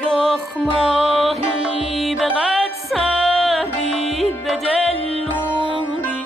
رخ ماهی به قد سردی به دل نوری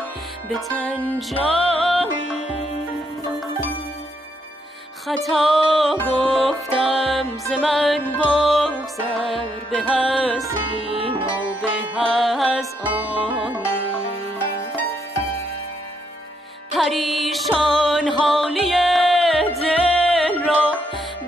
به تنجانی خطا گفتم ز من بگذر به از و به از آنی. پریشان حالی دل را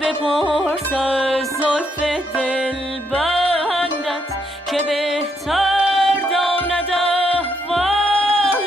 بپرس از زلف دل بندت که بهتر داند احوال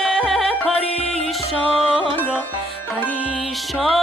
پریشان را. پریشانی.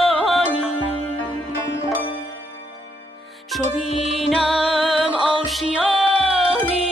چو بینم آشیانی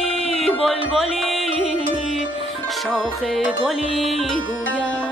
بلبلی شاخ گلی گویم.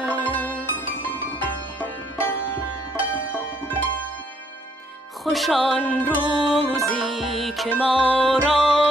خوشان روزی که ما را